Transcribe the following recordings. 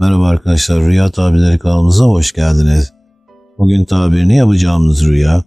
Merhaba arkadaşlar, Rüya Tabirleri kanalımıza hoş geldiniz. Bugün tabirini yapacağımız rüya,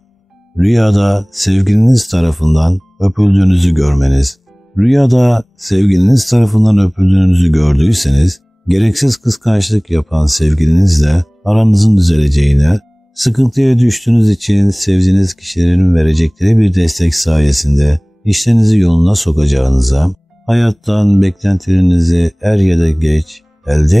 rüyada sevgiliniz tarafından öpüldüğünüzü görmeniz. Rüyada sevgiliniz tarafından öpüldüğünüzü gördüyseniz, gereksiz kıskançlık yapan sevgilinizle aranızın düzeleceğine, sıkıntıya düştüğünüz için sevdiğiniz kişilerin verecekleri bir destek sayesinde işlerinizi yoluna sokacağınıza, hayattan beklentilerinizi er ya da geç elde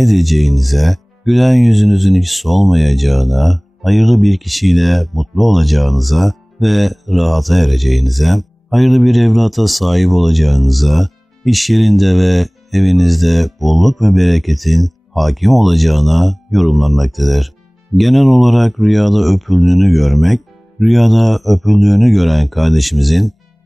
edeceğinize, gülen yüzünüzün hiç solmayacağına, hayırlı bir kişiyle mutlu olacağınıza ve rahata ereceğinize, hayırlı bir evlata sahip olacağınıza, iş yerinde ve evinizde bolluk ve bereketin hakim olacağına yorumlanmaktadır. Genel olarak rüyada öpüldüğünü görmek, rüyada öpüldüğünü gören kardeşimizin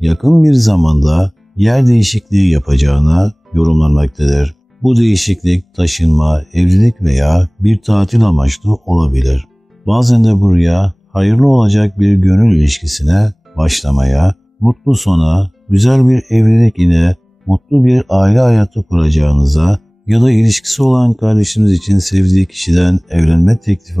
yakın bir zamanda yer değişikliği yapacağına yorumlanmaktadır. Bu değişiklik taşınma, evlilik veya bir tatil amaçlı olabilir. Bazen de bu rüya hayırlı olacak bir gönül ilişkisine başlamaya, mutlu sona, güzel bir evlilik ile mutlu bir aile hayatı kuracağınıza ya da ilişkisi olan kardeşimiz için sevdiği kişiden evlenme teklifi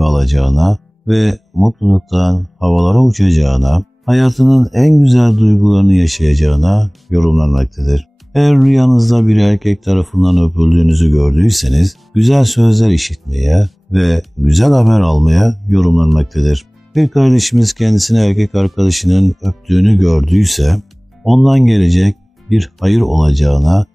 alacağına ve mutluluktan havalara uçacağına, hayatının en güzel duygularını yaşayacağına yorumlanmaktadır. Eğer rüyanızda bir erkek tarafından öpüldüğünüzü gördüyseniz, güzel sözler işitmeye ve güzel haber almaya yorumlanmaktadır. Bir kardeşimiz kendisine erkek arkadaşının öptüğünü gördüyse, ondan gelecek bir hayır olacağına,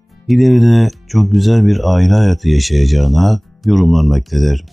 ileride çok güzel bir aile hayatı yaşayacağına yorumlanmaktadır.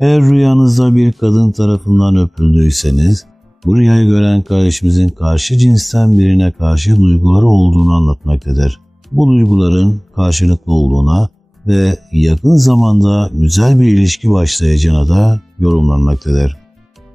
Eğer rüyanızda bir kadın tarafından öpüldüyseniz, bu rüyayı gören kardeşimizin karşı cinsten birine karşı duyguları olduğunu anlatmaktadır. Bu duyguların karşılıklı olduğuna ve yakın zamanda güzel bir ilişki başlayacağına da yorumlanmaktadır.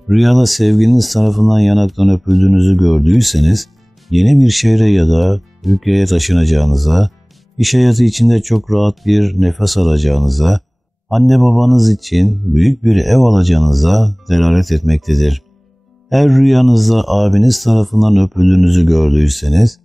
Rüyada sevgiliniz tarafından yanaktan öpüldüğünüzü gördüyseniz, yeni bir şehre ya da ülkeye taşınacağınıza, iş hayatı içinde çok rahat bir nefes alacağınıza, anne babanız için büyük bir ev alacağınıza delalet etmektedir. Eğer rüyanızda abiniz tarafından öpüldüğünüzü gördüyseniz,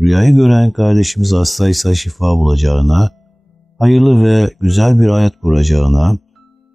rüyayı gören kardeşimiz hastaysa şifa bulacağına, hayırlı ve güzel bir hayat kuracağına,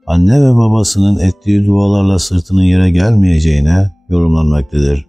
anne ve babasının ettiği dualarla sırtının yere gelmeyeceğine yorumlanmaktadır.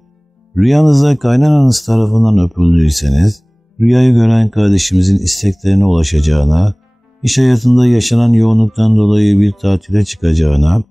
Rüyanızda kaynananız tarafından öpüldüyseniz, rüyayı gören kardeşimizin isteklerine ulaşacağına, iş hayatında yaşanan yoğunluktan dolayı bir tatile çıkacağına,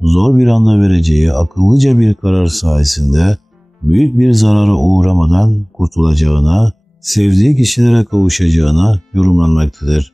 zor bir anda vereceği akıllıca bir karar sayesinde büyük bir zarara uğramadan kurtulacağına, sevdiği kişilere kavuşacağına yorumlanmaktadır.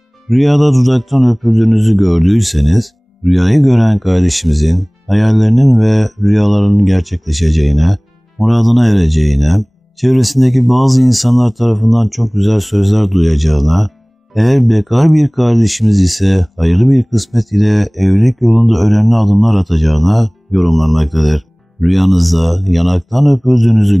Rüyada dudaktan öpüldüğünüzü gördüyseniz, rüyayı gören kardeşimizin hayallerinin ve rüyalarının gerçekleşeceğine, muradına ereceğine, çevresindeki bazı insanlar tarafından çok güzel sözler duyacağına, eğer bekar bir kardeşimiz ise hayırlı bir kısmet ile evlilik yolunda önemli adımlar atacağına yorumlanmaktadır. Rüyanızda yanaktan öpüldüğünüzü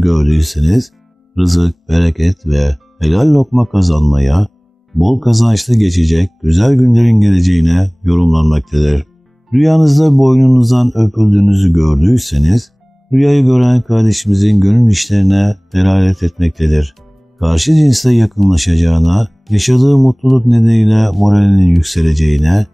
gördüyseniz, rızık, bereket ve helal lokma kazanmaya, bol kazançlı geçecek güzel günlerin geleceğine yorumlanmaktadır. Rüyanızda boynunuzdan öpüldüğünüzü gördüyseniz, rüyayı gören kardeşimizin gönül işlerine delalet etmektedir. Karşı cinsle yakınlaşacağına, yaşadığı mutluluk nedeniyle moralinin yükseleceğine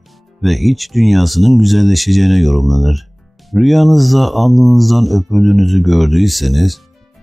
ve iç dünyasının güzelleşeceğine yorumlanır. Rüyanızda alnınızdan öpüldüğünüzü gördüyseniz,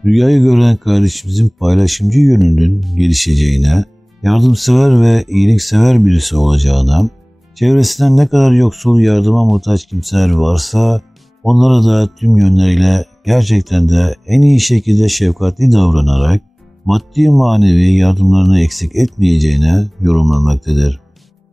rüyayı gören kardeşimizin paylaşımcı yönünün gelişeceğine, yardımsever ve iyiliksever birisi olacağına, çevresinden ne kadar yoksul yardıma muhtaç kimseler varsa onlara da tüm yönleriyle gerçekten de en iyi şekilde şefkatli davranarak maddi manevi yardımlarını eksik etmeyeceğine yorumlanmaktadır.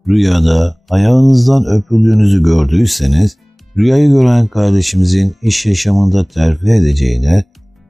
Rüyada ayağınızdan öpüldüğünüzü gördüyseniz, rüyayı gören kardeşimizin iş yaşamında terfi edeceğine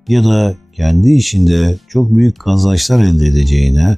ya da kendi işinde çok büyük kazançlar elde edeceğine,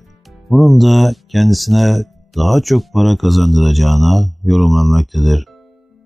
bunun da kendisine daha çok para kazandıracağına yorumlanmaktadır.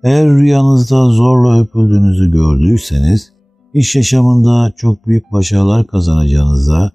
Eğer rüyanızda zorla öpüldüğünüzü gördüyseniz, iş yaşamında çok büyük başarılar kazanacağınıza,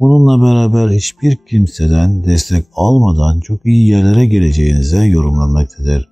bununla beraber hiçbir kimseden destek almadan çok iyi yerlere geleceğinize yorumlanmaktadır.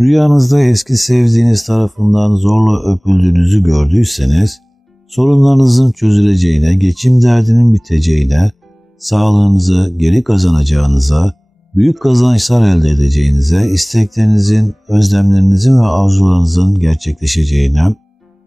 Rüyanızda eski sevdiğiniz tarafından zorla öpüldüğünüzü gördüyseniz, sorunlarınızın çözüleceğine, geçim derdinin biteceğine, sağlığınızı geri kazanacağınıza, büyük kazançlar elde edeceğinize, isteklerinizin, özlemlerinizin ve arzularınızın gerçekleşeceğine,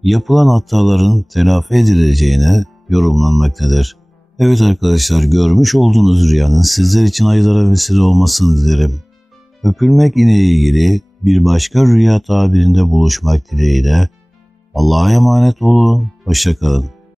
yapılan hataların telafi edileceğine yorumlanmaktadır. Evet arkadaşlar görmüş olduğunuz rüyanın sizler için hayırlara vesile olmasını dilerim. Öpülmek ile ilgili bir başka rüya tabirinde buluşmak dileğiyle Allah'a emanet olun, hoşçakalın.